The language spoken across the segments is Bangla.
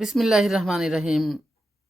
বিসমিল্লাহ রহমান ইরাহিম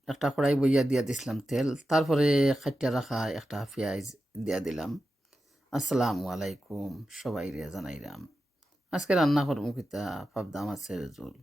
একটা কড়াই বইয়া দিয়া দিছিলাম তেল, তারপরে খাটিয়া রাখা একটা পেঁয়াজ দিয়া দিলাম। আসসালামু আলাইকুম, সবাই রে জানাইলাম আজকে রান্না করব কিতা? পাবদা মাছের ঝোল।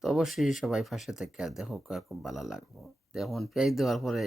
তো অবশ্যই সবাই পাশে থেকে দেখো খুব ভালো লাগবো। দেখুন, পেঁয়াজ দেওয়ার পরে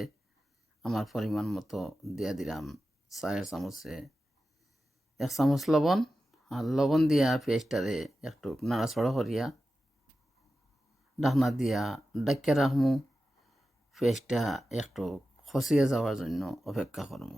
আমার পরিমাণ মতো দিয়া দিলাম চায়ের চামচে। এক চামচ লবণ, আর লবণ দিয়া পেঁয়াজটারে একটু নাড়াচড়া করিয়া ডাকনা দিয়া ডাকিয়া রাখমু পেঁয়াজটা একটু খসিয়ে যাওয়ার জন্য অপেক্ষা করব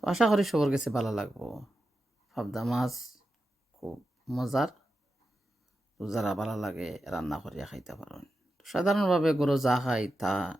তো আশা করি সবার কাছে ভালো লাগবো। পাবদা মাছ খুব মজার। যারা ভালো লাগে রান্না করিয়া খাইতে পারেন। সাধারণভাবে গরু যা খাই তা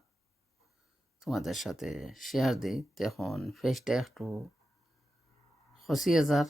তোমাদের সাথে শেয়ার দিই। তখন পেঁয়াজটা একটু খসিয়ে যার।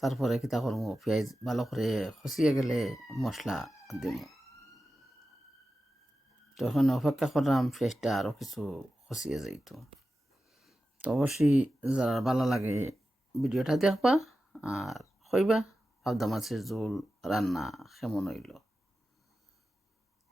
তারপরে কিতা করব পেঁয়াজ ভালো করে খসিয়ে গেলে মশলা দিব তখন অপেক্ষা করলাম পেঁয়াজটা আরও কিছু খসিয়ে যাইতো। তো অবশ্যই যারা ভালো লাগে ভিডিওটা দেখবা আর কইবা পাবদা মাছের ঝোল রান্না কেমন হইল।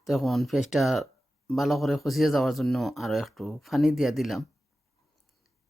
তখন পেঁয়াজটা ভালো করে খসিয়ে যাওয়ার জন্য আরও একটু পানি দিয়া দিলাম।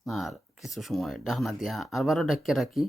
আর কিছু সময় ডাকনা দিয়া আরবারও ডাকিয়ে রাখি।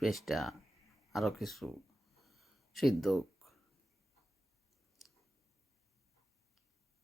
ফেসটা আরও কিছু সিদ্ধ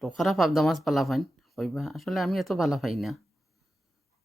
তো খারাপ পাবদা মাছ পালা পাইন কইবা আসলে আমি এত ভালো পাই না।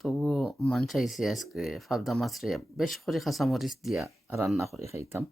তবুও মন চাইছে আজকে পাবদা মাছরে বেশ করে কাঁচামরিচ দিয়া রান্না করে খাইতাম।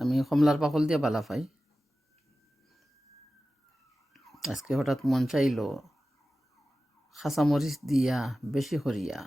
আমি কমলার পাকল দিয়ে ভালো পাই। আজকে হঠাৎ মন চাইলো কাঁচামরিচ দিয়া বেশি করিয়া,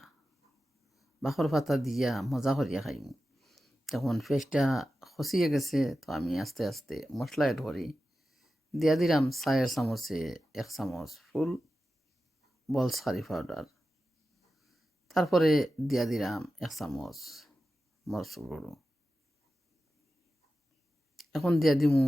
বাখর পাতা দিয়া মজা করিয়া খাইম। তখন পেঁয়াজটা খসিয়ে গেছে, তো আমি আস্তে আস্তে মশলা এড করি। দিয়া দিলাম চায়ের চামচে এক চামচ ফুল বল খারি পাউডার তারপরে দিয়া দিলাম এক চামচ মরচ গুঁড়ো। এখন দিয়া দিমু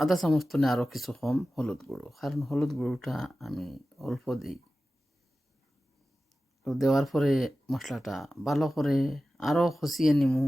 আধা চামচ তো আরও কিছু কম হলুদ গুঁড়ো, কারণ হলুদ গুঁড়োটা আমি অল্প দিই। তো দেওয়ার পরে মশলাটা ভালো করে আরও খসিয়ে নিমু।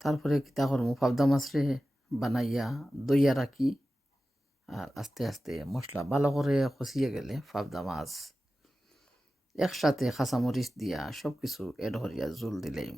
তারপরে কিতা করব পাবদা মাছরে বানাইয়া দইয়া রাখি আর আস্তে আস্তে মশলা ভালো করে খসিয়ে গেলে পাবদা মাছ একসাথে কাঁচামরিচ দিয়া সব কিছু এড করিয়া জোল দিলেই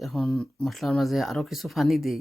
এখন মশলার মাঝে আরও কিছু পানি দিই।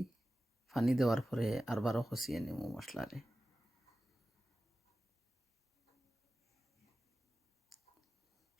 পানি দেওয়ার পরে আরবারও খসিয়ে নিব মশলারে।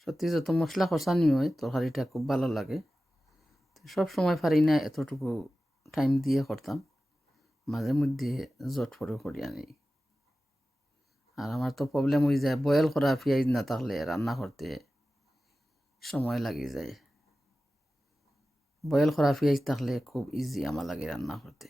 সত্যি যত মশলা কষানি হয়, তরকারিটা খুব ভালো লাগে। সব সময় পারি না, এতটুকু টাইম দিয়ে করতাম। মাঝে মধ্যে জট ফটো করি আনি আর আমার তো প্রবলেম হয়ে যায় বয়েল করা পেঁয়াজ না থাকলে রান্না করতে সময় লাগি যায়। বয়েল করা পেঁয়াজ থাকলে খুব ইজি আমার লাগে রান্না করতে।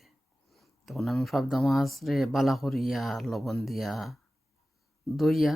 তখন আমি পাবদা মাছ রে বালা করিয়া লবণ দিয়া, দইয়া,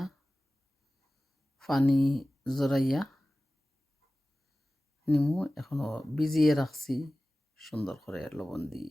পানি জড়াইয়া নিমু এখনও ভিজিয়ে রাখছি, সুন্দর করে লবণ দি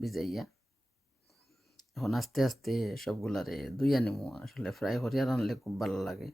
ভিজাইয়া। এখন আস্তে আস্তে সবগুলারে দুইয়া নিমু, আসলে ফ্রাই করিয়া রানলে খুব ভালো লাগে।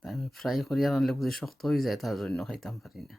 তাই আমি ফ্রাই করিয়া রানলে বুঝি শক্ত হয়ে যায়, তার জন্য খাইতাম পারি না।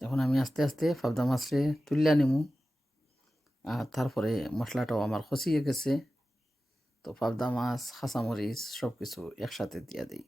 এখন আমি আস্তে আস্তে পাবদা মাছরে তুলিয়া নিমু, আর তারপরে মশলাটাও আমার খসিয়ে গেছে। তো পাবদা মাছ কাঁচামরিচ সব কিছু একসাথে দিয়া দিই।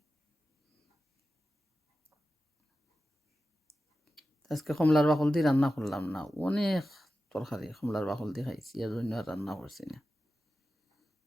আজকে কমলার বাকল দিয়ে রান্না করলাম না, অনেক তরকারি কমলার বাকল দিয়ে খাইছি, এর জন্য আর রান্না করছি না।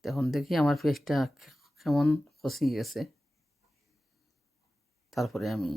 তখন দেখি আমার পেঁয়াজটা কেমন খসি গেছে। তারপরে আমি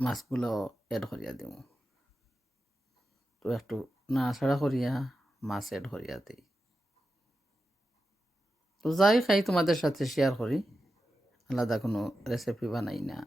মাছগুলো এড করিয়া দিব। তো একটু নাড়াচাড়া করিয়া মাছ এড করিয়া দিই। তো যাই খাই তোমাদের সাথে শেয়ার করি। আলাদা কোনো রেসিপি বানাই না।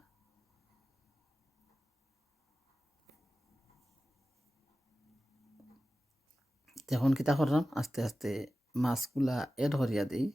তখন কিতা করলাম, আস্তে আস্তে মাছগুলা এড করিয়া দিই।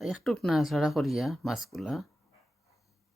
একটু নাড়াচাড়া করিয়া মাছগুলা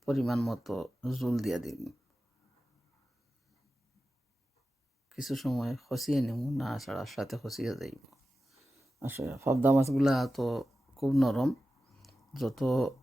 পরিমাণ মতো জোল দিয়া দিই। কিছু সময় খসিয়ে নেব না ছাড়ার সাথে খসিয়ে যাইব। আসলে পাবদা মাছগুলা তো খুব নরম, যত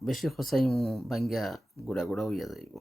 বেশি খসাইমু ভাঙ্গিয়া গুড়া গুড়া হইয়া যাইব।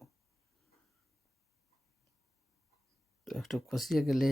তো একটু কষিয়ে গেলে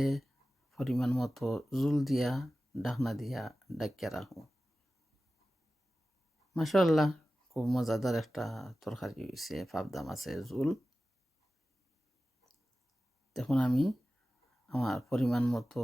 পরিমাণ মতো জুল দিয়া, ডাকনা দিয়া ডাকিয়া রাখো মাসাল্লাহ খুব মজাদার একটা তরকারি হয়েছে পাবদা মাছের জুল। তখন আমি আমার পরিমাণ মতো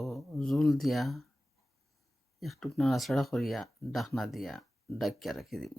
জুল দিয়া একটু নাড়াচাড়া করিয়া ডাকনা দিয়া ডাকিয়া রাখি দিব।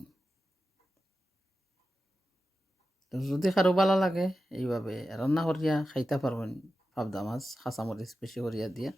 যদি কারও ভালো লাগে, এইভাবে রান্না করিয়া খাইতে পারবেন। পাবদা মাছ, কাঁচামরিচ বেশি করিয়া দিয়া।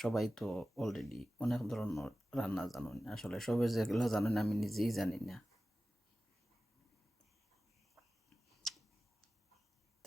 সবাই তো অলরেডি অনেক ধরনের রান্না জানেন। আসলে সবে যেগুলো জানেন, আমি নিজেই জানি না।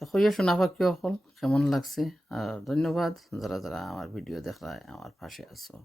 তো কইয়া শোনা পাখি অকল কেমন লাগছে? আর ধন্যবাদ। যারা যারা আমার ভিডিও দেখায় আমার পাশে আছো।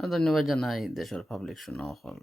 ধন্যবাদ জানাই দেশের পাবলিক শোনা অকল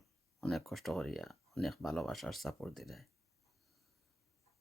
অনেক কষ্ট করিয়া অনেক ভালোবাসার সাপোর্ট দিলে।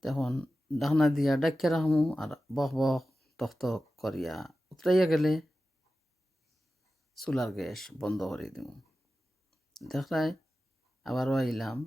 তখন ডাকনা দিয়া ডাকিয়া রাখমু আর বক বক তক তক করিয়া উতরাইয়া গেলে চুলার গ্যাস বন্ধ করে দিব দেখায় আবারও আইলাম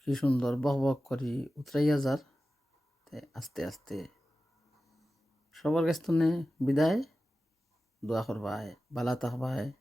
কি সুন্দর বক বক করি উতরাইয়া যার আস্তে আস্তে সবার কাছ থেকে বিদায়। দোয়া করবাই, বালা থাকবাই।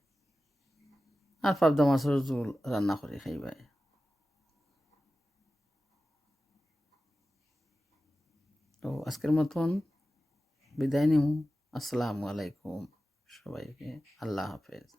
আর পাবদা মাছের জোল রান্না করে খাইবাই। তো আজকের মতন বিদায় নিব আসসালামু আলাইকুম সবাইকে। আল্লাহ হাফেজ।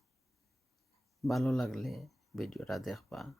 ভালো লাগলে ভিডিওটা দেখবা।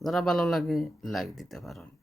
যারা ভালো লাগে লাইক দিতে পারেন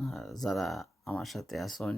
আর যারা আমার সাথে আসেন,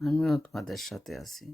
আমিও তোমাদের সাথে আছি।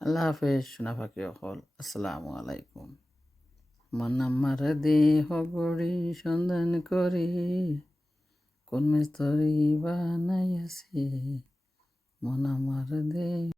আল্লাহ হাফেজ সোনা ফাঁকি অকল। আসসালামু আলাইকুম। মন আমার দেহ গড়ি, সন্ধান করি, কোন মিস্তরি বানাইয়াছি। মন আমার দেহ